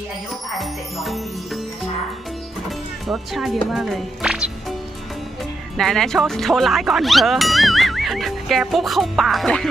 มีอายุพันเจ็ดร้อยปีนะคะรสชาติเยอะมากเลย ไหนไหนโชว์โชว์ร้ายก่อนเธอ แกปุ๊บเข้าปากเลย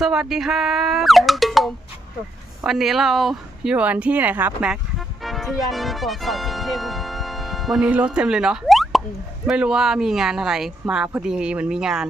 สวัสดีครับชมวันนี้เราอยู่กันที่ไหนครับ แม็กทยานปลอดสารสีเทพวันนี้รถเต็มเลยเนาะอืม ไม่รู้ว่ามีงานอะไร มาพอดีเหมือนมีงาน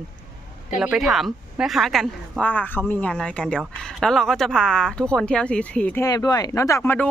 เดี๋ยวเราไปถามแม่ค้ากันว่าเขามีงานอะไรกันเดี๋ยว แล้วเราก็จะพาทุกคนเที่ยวสีสีเทพด้วย นอกจากมาดู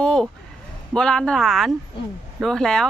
โบราณสถานอืมดูแล้ว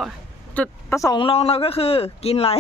จุดประสงค์ลองเราก็คือ กินอะไร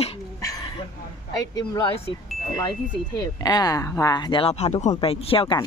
ไอติมร้อยสิบร้อยที่สีเทพอ่ามาเดี๋ยวเราพาทุกคนไปเที่ยวกัน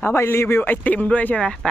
แล้วไปรีวิวไอติมด้วยใช่ไหมไป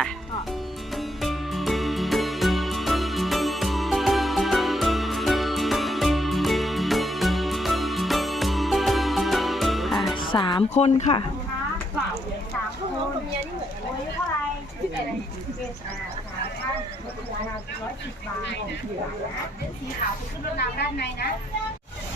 ามคนค่ะ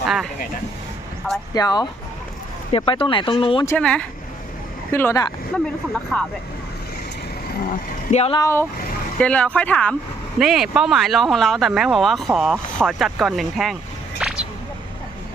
อะเดี๋ยว เดี๋ยวไปตรงไหนตรงนู้นใช่ไหมขึ้นรถอะมันมีรถสำนักข่าวด้วยเดี๋ยวเรา เดี๋ยวเราค่อยถาม นี่เป้าหมายรองของเราแต่แม็กบอกว่าขอขอจัดก่อนหนึ่งแท่ง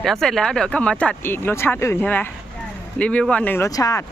เดี๋ยวเสร็จแล้วเดี๋ยวกลับมาจัดอีกรสชาติอื่นใช่ไหม รีวิวก่อนหนึ่งรสชาติ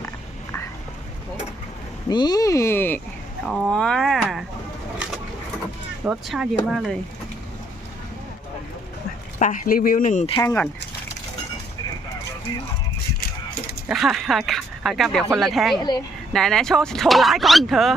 นี่ อ๋อ รสชาติเยอะมากเลยไปรีวิวหนึ่งแท่งก่อนหาหาหากลับเดี๋ยวคนละแท่งเป๊ะเลยไหนไหนโชว์โชว์ร้ายก่อนเธอ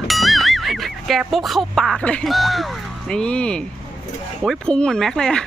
แกปุ๊บเข้าปากเลย นี่โอ้ยพุงเหมือนแม็กเลยอะ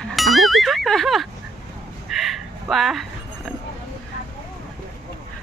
ไป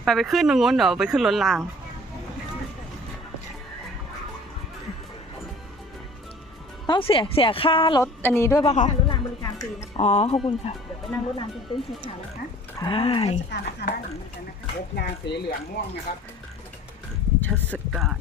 ไปไปขึ้นตรงนู้นเดี๋ยวไปขึ้นรถราง ต้องเสียเสียค่ารถอันนี้ด้วยปะคะ รถรางบริการฟรีนะคะอ๋อ ขอบคุณค่ะ เดี๋ยวไปนั่งรถรางเป็นเต้นท์สีขาวนะคะใช่ราชการอาคารด้านหลังเหมือนกันนะคะรถรางสีเหลืองม่วงนะครับเทศกาล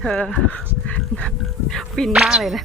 เธอ ฟินมากเลยนะ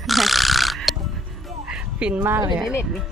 ฟินมากเลยในอะ เน็ตนี่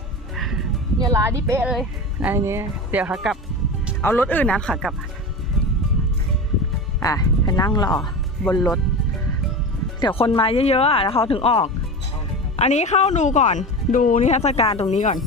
เนี่ยร้านนี่เป๊ะเลย อันนี้เดี๋ยวค่ะกลับ เอารถอื่นนะค่ะกลับ อะไปนั่งรอบนรถ เดี๋ยวคนมาเยอะๆอะแล้วเขาถึงออก อันนี้เข้าดูก่อน ดูนิทรรศการตรงนี้ก่อน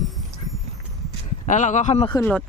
แล้วเราก็ค่อยมาขึ้นรถ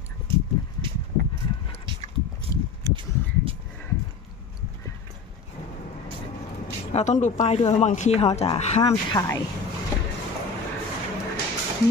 เราต้องดูป้ายด้วยบางที่เขาจะห้ามถ่าย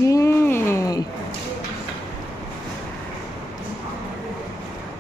นี่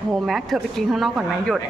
โหแม็กเธอไปกินข้างนอกก่อนไหมหยุด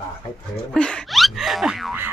ปากให้เพ้อ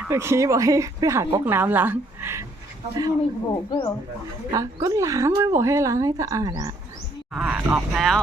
เมื่อกี้บอกให้ไปหาก๊อกน้ำล้างเอาไปให้ในโบกด้วยเหรออะก็ล้างไม่บอกให้ล้างให้สะอาดอะ อ่าออกแล้ว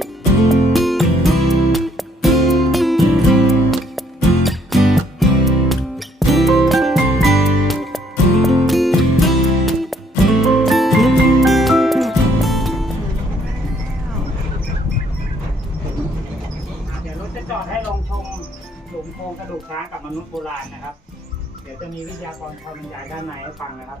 มีวิทยากรคอยบรรยายด้านในให้ฟังนะครับ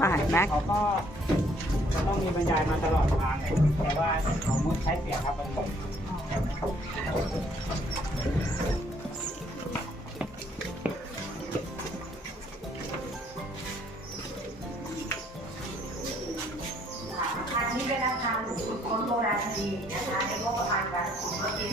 มาแม็กเขาก็จะต้องมีบรรยายมาตลอดทางเลยแต่ว่าเขางดใช้เสียงครับวันนี้อาคารนี้เป็นอาคารหลวงขุนค้นโบราณคดีนะคะในงบประมาณการขุดเมื่อปี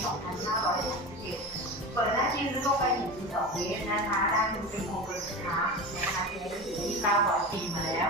2561 เปิดหน้าที่ลึกลงไปถึง12เมตรนะคะด้านบนเป็นโครงกระดูกช้างนะคะที่ได้ถือที่900ปีมาแล้ว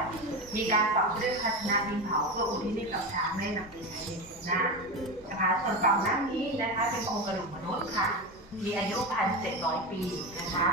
มีการปรับด้วยภาชนะดินเผาเพื่ออุทิศให้กับช้างได้นำไปใช้ในหน้านะคะส่วนฝั่งด้านนี้นะคะเป็นโครงกระดูกมนุษย์ค่ะมีอายุ1,700ปีนะคะ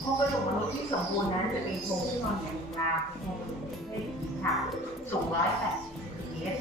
โครงกระดูกมนุษย์ที่สมบูรณ์นั้นจะเป็นโครงที่นอนอย่างกลางเป็นโครงกระดูกเพศหญิงค่ะสูง180เซนติเมตร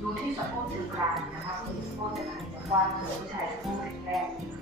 ดูที่สะโพกถึงกลางนะคะผู้หญิงสะโพกจะหายจะกว้างส่วนผู้ชายสะโพกแข็งแรงใ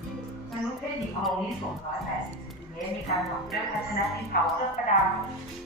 นนุษย์เพศหญิงองเรานี่สูง180เซนติเมตรมีการหวังเรื่องภาชนะดินเผาเครื่องประดับ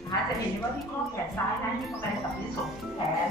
นะคะจะเห็นได้ว่าที่ข้อแขนซ้ายนั้นมีกำไรสับที่สูงที่แขน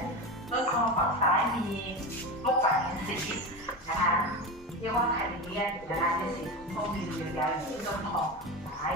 ต้นคอฝั่งซ้ายมีลูกปัดเห็นสีนะคะเรียกว่าไข่เลียนนะคะในสีพวกมีเรียงๆที่ต้นคอซ้าย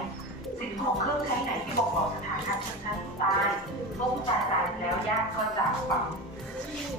สิ่งของเครื่องใช้ไหนที่บอกบอกสถานะชนชั้นตายเมื่อผู้ตายตายแล้วญาติก็จะฝัง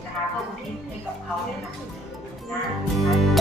นะคะเพื่ออุทิศให้กับเขาเนี่ยนะนะ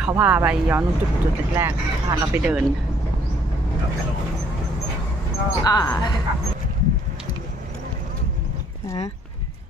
เขาพาไปย้อนจุดจุดแรกพาเราไปเดิน อ่า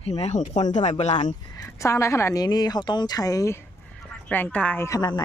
เห็นไหมของคนสมัยโบราณ สร้างได้ขนาดนี้นี่เขาต้องใช้แรงกายขนาดไหน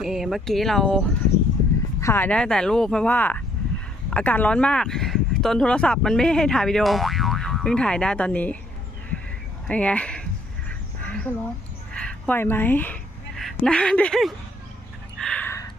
เคเมื่อกี้เราถ่ายได้แต่รูปเพราะว่า อากาศร้อนมาก จนโทรศัพท์มันไม่ให้ถ่ายวิดีโอเพิ่งถ่ายได้ตอนนี้เป็นไงไหวไหมหน้าเด้ง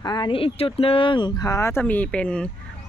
อันนี้อีกจุดหนึ่งเขาจะมีเป็น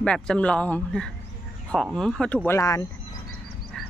แบบจำลองของวัตถุโบราณ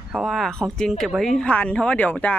เพราะว่าของจริงเก็บไว้พิพิธภัณฑ์เพราะว่าเดี๋ยวจะ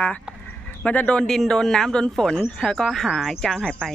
มันจะโดนดินโดนน้ำโดนฝน แล้วก็หายจางหายไป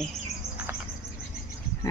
น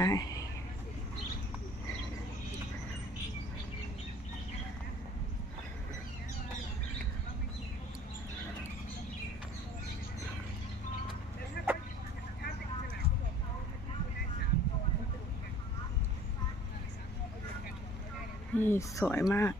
ี่สวยมาก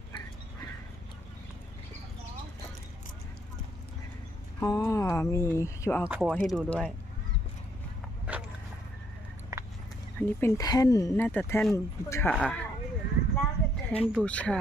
อ๋อ มี QR code ให้ดูด้วย อันนี้เป็นแท่นน่าจะแท่นบูชา แท่นบูชา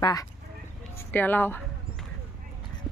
ไป เดี๋ยวเรา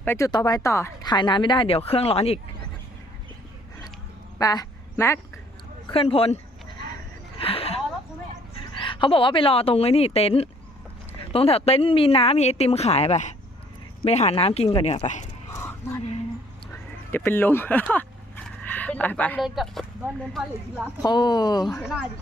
ไปจุดต่อไปต่อ ถ่ายนานไม่ได้เดี๋ยวเครื่องร้อนอีก ไป แม็ก เคลื่อนพล เขาบอกว่าไปรอตรงไอ้นี่เต็นท์ ตรงแถวเต็นท์มีน้ำมีไอติมขายไป ไปหาน้ำกินก่อนเดี๋ยวาไปเดี๋ยวเป็นลม เป็นไปไป เดินกับเดินเดินพาอยู่ที่ร้านโอ้เสียหน้าดิ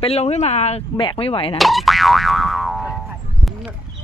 เป็นลมขึ้นมาแบกไม่ไหวนะ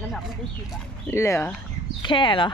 น้ำหนักไม่ได้สิบอะเหลือแค่เหรอ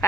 ไป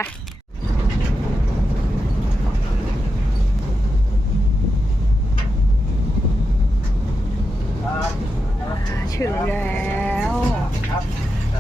ถึงแล้ว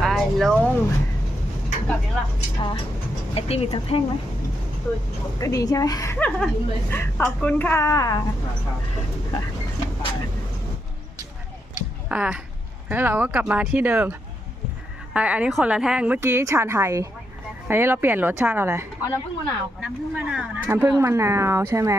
ไปลง กลับยังล่ะอะไอติมอีกสักแท่งไหมก็ดีใช่ไหม ยิ้มเลยขอบคุณค่ะ อะ แล้วเราก็กลับมาที่เดิมอะอันนี้คนละแท่ง เมื่อกี้ชาไทย อันนี้เราเปลี่ยนรสชาติเอาอะไร เอาน้ำผึ้งมะนาวน้ำผึ้งมะนาวนะน้ำผึ้งมะนาวใช่ไหม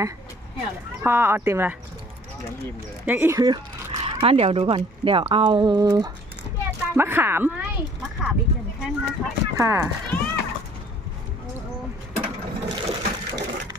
ให้เอาเลยพ่อเอาติมอะไร ยังอิ่มอยู่เลยยังอิ่มอยู่งั้นเดี๋ยวดูก่อน เดี๋ยวเอามะขามให้มะขามอีก หนึ่งแท่งนะคะค่ะ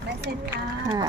แม่เสร็จค่ะค่ะ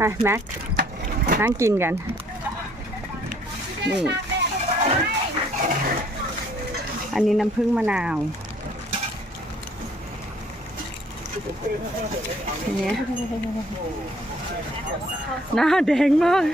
อะแม็กนั่งกินกัน นี่ อันนี้น้ำผึ้งมะนาวอันเนี้ยหน้าแดงมาก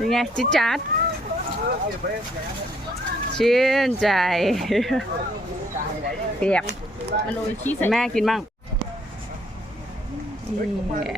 ยังไงจิดจัด ชื่นใจเปียบมันโรยชีสใส่แม่กินบ้างนี่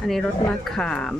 อันนี้รสมะขาม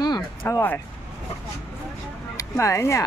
อืมอร่อยแบบไอ้เนี่ย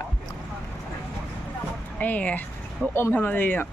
ไอ้ไงลูกอมธรรมรีอะ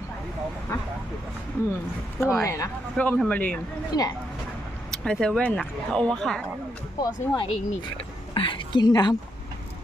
อืมรูปไหนนะลูกอมธรรมรีที่ไหน ในเซเว่นอะแล้วอมมะขามพวกซื้อหวยเองนี่อะกินน้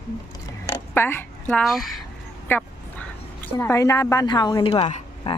ำไปเรากลับไปหน้าบ้านเฮากันดีกว่าไไป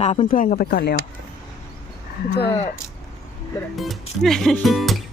ลาเพื่อนๆกันไปก่อนเร็วก็ Hehehe